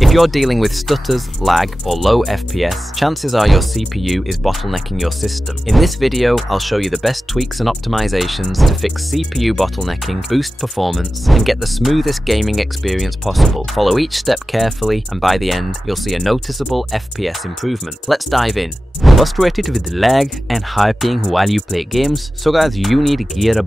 If you're dealing with stutters, lag, or low FPS, chances are your CPU is bottlenecking your system. In this video, I'll show you the best tweaks and optimizations to fix CPU bottlenecking, boost performance, and get the smoothest gaming experience possible. Follow each step carefully, and by the end, you'll see a noticeable FPS improvement. Let's dive in. Frustrated with lag and high ping while you play games? So guys, you need Gear Up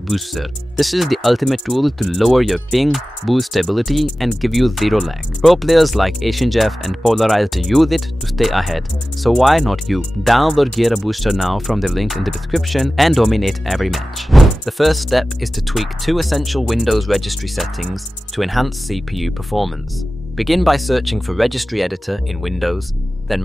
Booster. This is the ultimate tool to lower your ping, boost stability, and give you zero lag. Pro players like Asian Jeff and Polarized use it to stay ahead. So why not you? Download Gear Up Booster now from the link in the description and dominate every match. The first step is to tweak two essential Windows registry settings to enhance CPU performance. Begin by searching for Registry Editor in Windows, then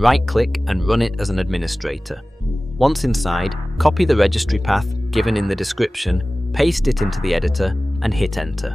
right-click and run it as an administrator. Once inside, copy the registry path given in the description, paste it into the editor, and hit enter.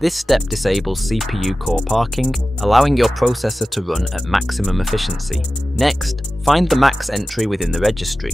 This step disables CPU core parking, allowing your processor to run at maximum efficiency. Next, find the max entry within the registry.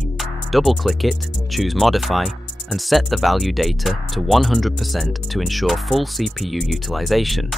Double-click it, choose Modify, and set the value data to 100% to ensure full CPU utilization.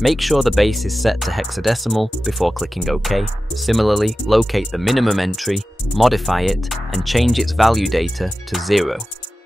Make sure the base is set to hexadecimal before clicking OK. Similarly, locate the minimum entry, modify it, and change its value data to 0.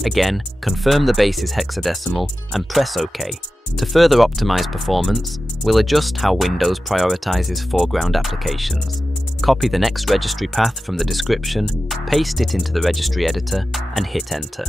Again, confirm the base is hexadecimal and press OK. To further optimize performance, we'll adjust how Windows prioritizes foreground applications. Copy the next registry path from the description, paste it into the registry editor, and hit enter.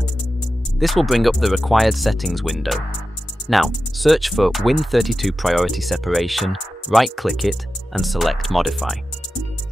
This will bring up the required settings window. Now, search for Win32 priority separation, right-click it, and select Modify.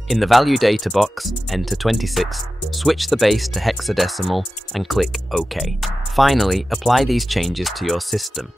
In the value data box, enter 26, switch the base to hexadecimal, and click OK. Finally, apply these changes to your system.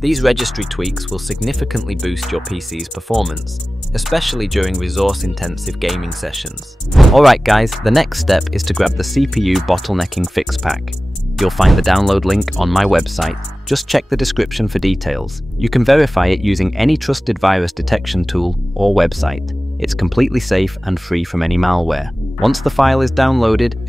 These registry tweaks will significantly boost your PC's performance, especially during resource-intensive gaming sessions. Alright guys, the next step is to grab the CPU bottlenecking fix pack. You'll find the download link on my website. Just check the description for details. You can verify it using any trusted virus detection tool or website. It's completely safe and free from any malware. Once the file is downloaded,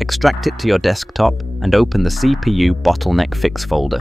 extract it to your desktop and open the CPU bottleneck fix folder.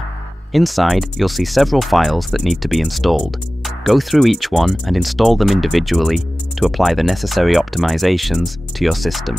Inside, you'll see several files that need to be installed. Go through each one and install them individually to apply the necessary optimizations to your system.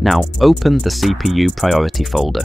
Now open the CPU priority folder.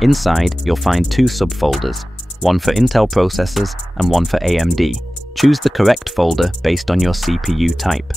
Inside, you'll find two subfolders, one for Intel processors and one for AMD. Choose the correct folder based on your CPU type.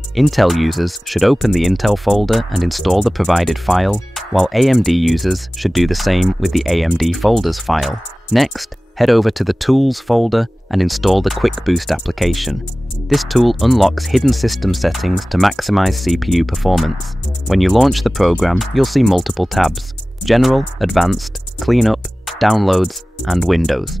Intel users should open the Intel folder and install the provided file, while AMD users should do the same with the AMD folders file. Next, head over to the Tools folder and install the Quick Boost application. This tool unlocks hidden system settings to maximize CPU performance. When you launch the program, you'll see multiple tabs. General, Advanced, Cleanup, Downloads, and Windows.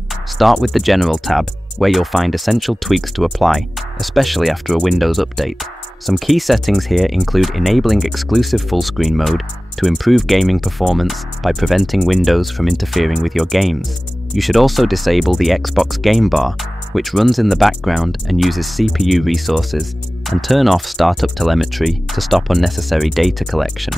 Start with the General tab, where you'll find essential tweaks to apply, especially after a Windows update. Some key settings here include enabling exclusive full screen mode to improve gaming performance by preventing Windows from interfering with your games. You should also disable the Xbox Game Bar, which runs in the background and uses CPU resources, and turn off startup telemetry to stop unnecessary data collection.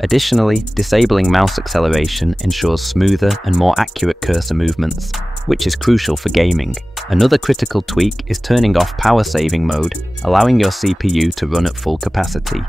Additionally, disabling mouse acceleration ensures smoother and more accurate cursor movements, which is crucial for gaming. Another critical tweak is turning off power saving mode, allowing your CPU to run at full capacity.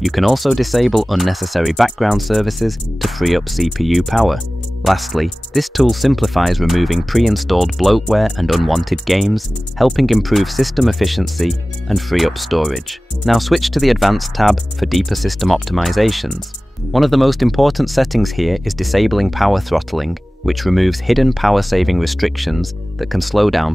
You can also disable unnecessary background services to free up CPU power. Lastly, this tool simplifies removing pre-installed bloatware and unwanted games, helping improve system efficiency and free up storage. Now switch to the Advanced tab for deeper system optimizations. One of the most important settings here is disabling power throttling, which removes hidden power-saving restrictions that can slow down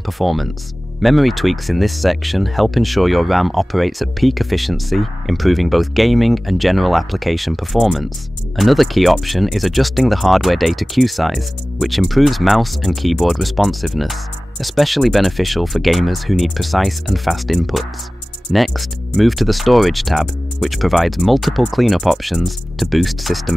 performance. Memory tweaks in this section help ensure your RAM operates at peak efficiency, improving both gaming and general application performance. Another key option is adjusting the hardware data queue size, which improves mouse and keyboard responsiveness, especially beneficial for gamers who need precise and fast inputs. Next, move to the Storage tab, which provides multiple cleanup options to boost system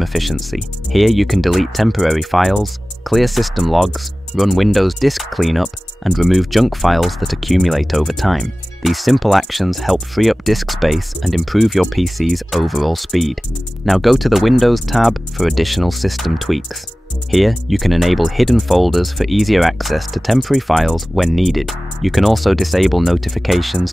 efficiency. Here you can delete temporary files, clear system logs, run Windows disk cleanup, and remove junk files that accumulate over time. These simple actions help free up disk space and improve your PC's overall speed. Now go to the Windows tab for additional system tweaks. Here, you can enable hidden folders for easier access to temporary files when needed. You can also disable notifications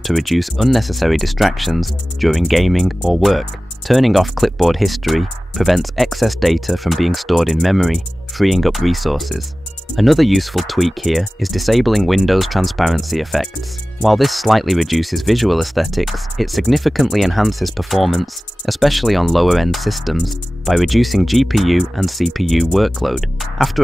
to reduce unnecessary distractions during gaming or work. Turning off clipboard history prevents excess data from being stored in memory, freeing up resources. Another useful tweak here is disabling Windows transparency effects. While this slightly reduces visual aesthetics, it significantly enhances performance, especially on lower-end systems, by reducing GPU and CPU workload. After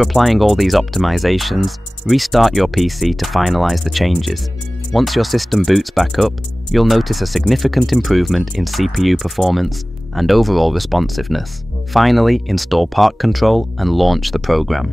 applying all these optimizations, restart your PC to finalize the changes. Once your system boots back up, you'll notice a significant improvement in CPU performance and overall responsiveness. Finally, install Park Control and launch the program.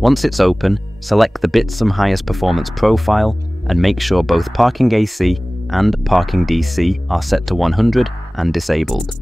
Once it's open, select the Bitsum highest performance profile and make sure both Parking AC and Parking DC are set to 100 and disabled.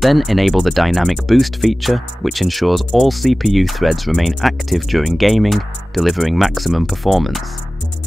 Then enable the Dynamic Boost feature, which ensures all CPU threads remain active during gaming, delivering maximum performance.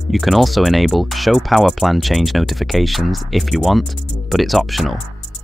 You can also enable Show Power Plan Change notifications if you want, but it's optional.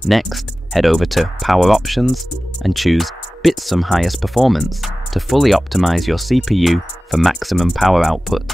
Next, head over to Power Options and choose Bitsum Highest Performance to fully optimize your CPU for maximum power output.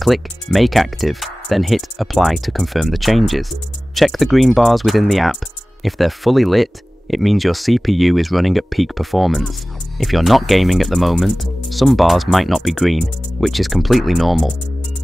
Click Make Active, then hit Apply to confirm the changes. Check the green bars within the app. If they're fully lit, it means your CPU is running at peak performance. If you're not gaming at the moment, some bars might not be green, which is completely normal.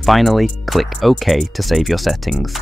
Finally, click OK to save your settings.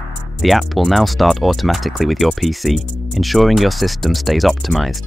The app will now start automatically with your PC, ensuring your system stays optimized.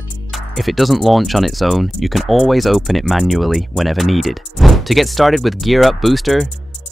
If it doesn't launch on its own, you can always open it manually whenever needed. To get started with Gear Up Booster,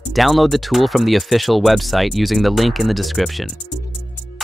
download the tool from the official website using the link in the description.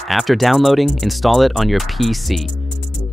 After downloading, install it on your PC.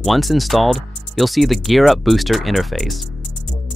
Once installed, you'll see the Gear Up Booster interface.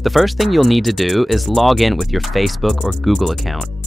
The first thing you'll need to do is log in with your Facebook or Google account.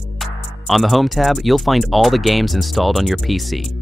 On the Home tab, you'll find all the games installed on your PC.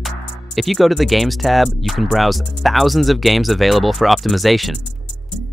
If you go to the Games tab, you can browse thousands of games available for optimization.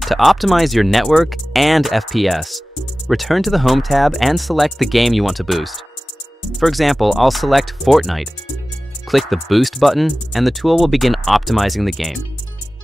To optimize your network and FPS, return to the Home tab and select the game you want to boost. For example, I'll select Fortnite. Click the Boost button and the tool will begin optimizing the game.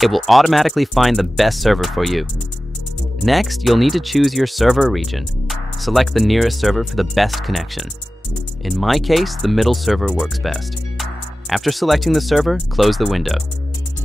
It will automatically find the best server for you. Next, you'll need to choose your server region. Select the nearest server for the best connection. In my case, the middle server works best. After selecting the server, close the window.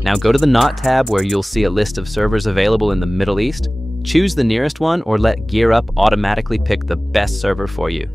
Now go to the Not tab where you'll see a list of servers available in the Middle East. Choose the nearest one or let GearUp automatically pick the best server for you.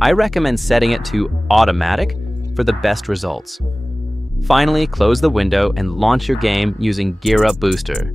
I recommend setting it to Automatic for the best results. Finally, close the window and launch your game using GearUp Booster.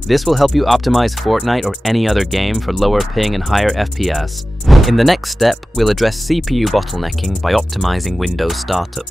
This will help you optimize Fortnite or any other game for lower ping and higher FPS. In the next step, we'll address CPU bottlenecking by optimizing Windows Startup.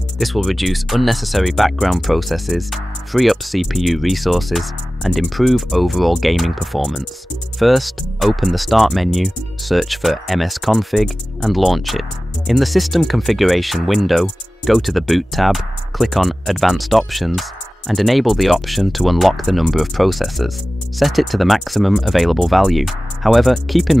This will reduce unnecessary background processes, free up CPU resources, and improve overall gaming performance. First, open the Start menu, search for msconfig, and launch it. In the System Configuration window, go to the Boot tab, click on Advanced Options, and enable the option to unlock the number of processors. Set it to the maximum available value. However, keep in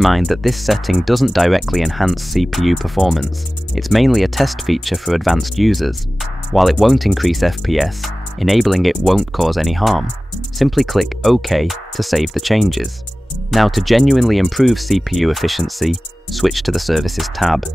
mind that this setting doesn't directly enhance CPU performance. It's mainly a test feature for advanced users. While it won't increase FPS, enabling it won't cause any harm. Simply click OK to save the changes. Now to genuinely improve CPU efficiency, switch to the Services tab.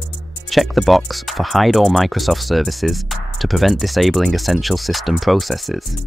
Check the box for Hide all Microsoft services to prevent disabling essential system processes.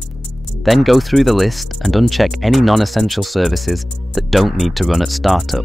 Then go through the list and uncheck any non-essential services that don't need to run at startup.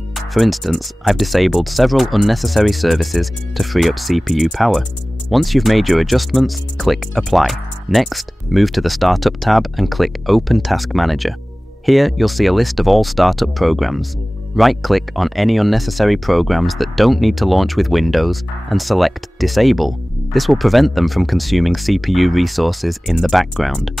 For instance, I've disabled several unnecessary services to free up CPU power. Once you've made your adjustments, click Apply. Next, move to the Startup tab and click Open Task Manager. Here, you'll see a list of all startup programs. Right-click on any unnecessary programs that don't need to launch with Windows and select Disable. This will prevent them from consuming CPU resources in the background.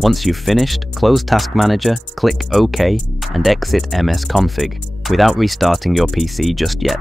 Once you've finished, close Task Manager, click OK, and exit msconfig, without restarting your PC just yet.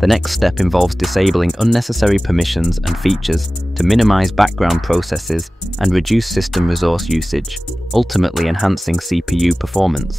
The next step involves disabling unnecessary permissions and features to minimize background processes and reduce system resource usage, ultimately enhancing CPU performance.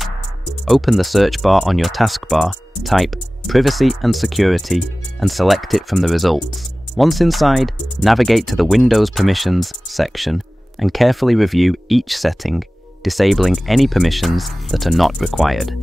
Open the search bar on your taskbar, type Privacy and Security, and select it from the results. Once inside, navigate to the Windows Permissions section and carefully review each setting, disabling any permissions that are not required.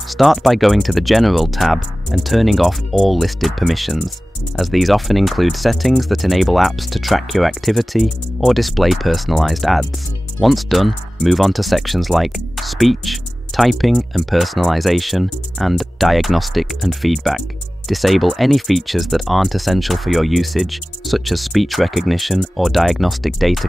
Start by going to the General tab and turning off all listed permissions, as these often include settings that enable apps to track your activity or display personalized ads. Once done, move on to sections like speech, typing and personalization, and diagnostic and feedback. Disable any features that aren't essential for your usage, such as speech recognition or diagnostic data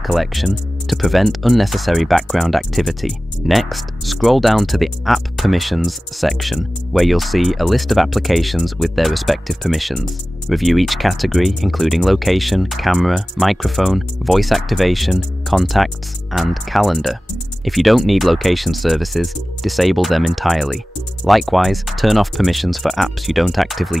collection, to prevent unnecessary background activity. Next, scroll down to the App Permissions section, where you'll see a list of applications with their respective permissions. Review each category, including location, camera, microphone, voice activation, contacts, and calendar. If you don't need location services, disable them entirely. Likewise, turn off permissions for apps you don't actively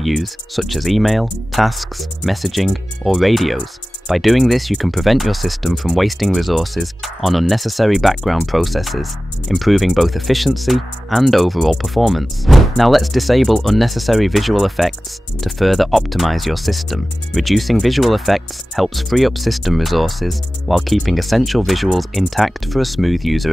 use, such as email, tasks, messaging, or radios. By doing this, you can prevent your system from wasting resources on unnecessary background processes, improving both efficiency and overall performance. Now let's disable unnecessary visual effects to further optimize your system. Reducing visual effects helps free up system resources while keeping essential visuals intact for a smooth user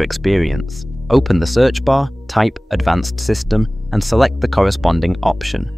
experience. Open the search bar, type Advanced System, and select the corresponding option.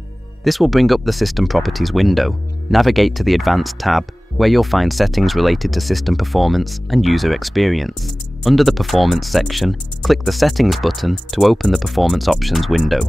This will bring up the System Properties window. Navigate to the Advanced tab where you'll find settings related to system performance and user experience. Under the Performance section, click the Settings button to open the Performance Options window.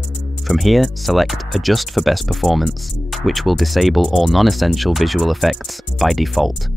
From here, select Adjust for Best Performance, which will disable all non-essential visual effects by default.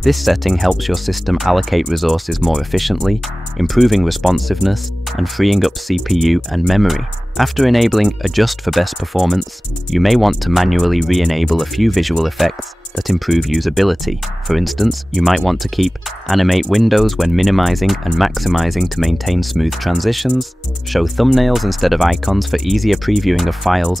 This setting helps your system allocate resources more efficiently, improving responsiveness and freeing up CPU and memory. After enabling Adjust for Best Performance, you may want to manually re-enable a few visual effects that improve usability. For instance, you might want to keep animate windows when minimizing and maximizing to maintain smooth transitions, show thumbnails instead of icons for easier previewing of files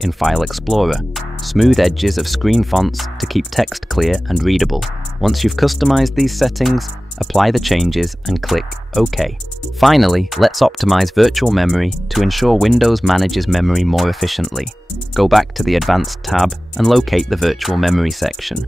in File Explorer, smooth edges of screen fonts to keep text clear and readable. Once you've customized these settings, apply the changes and click OK. Finally, let's optimize virtual memory to ensure Windows manages memory more efficiently. Go back to the Advanced tab and locate the virtual memory section.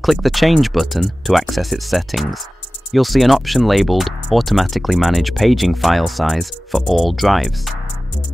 Click the Change button to access its settings. You'll see an option labeled Automatically Manage Paging File Size for all drives.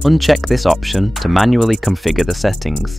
Uncheck this option to manually configure the settings.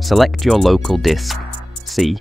Select your local disk, C,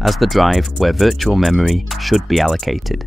as the drive where virtual memory should be allocated.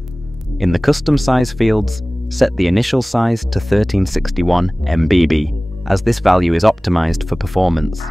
In the custom size fields, set the initial size to 1361 MBB, as this value is optimized for performance.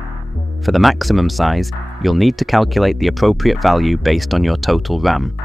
For the maximum size, you'll need to calculate the appropriate value based on your total RAM.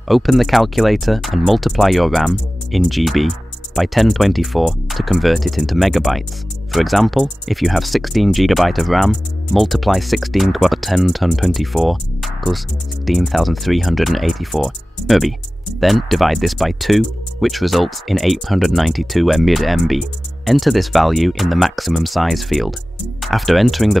Open the calculator and multiply your RAM, in GB, by 1024 to convert it into megabytes. For example, if you have 16 GB of RAM, multiply 16 by 1024 equals 16,384 MB. Then divide this by 2, which results in 892 MB. Enter this value in the maximum size field. After entering the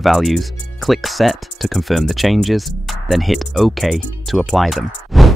values, click Set to confirm the changes, then hit OK to apply them.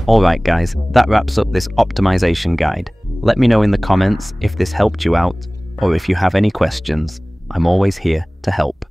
Alright guys, that wraps up this optimization guide. Let me know in the comments if this helped you out, or if you have any questions. I'm always here to help.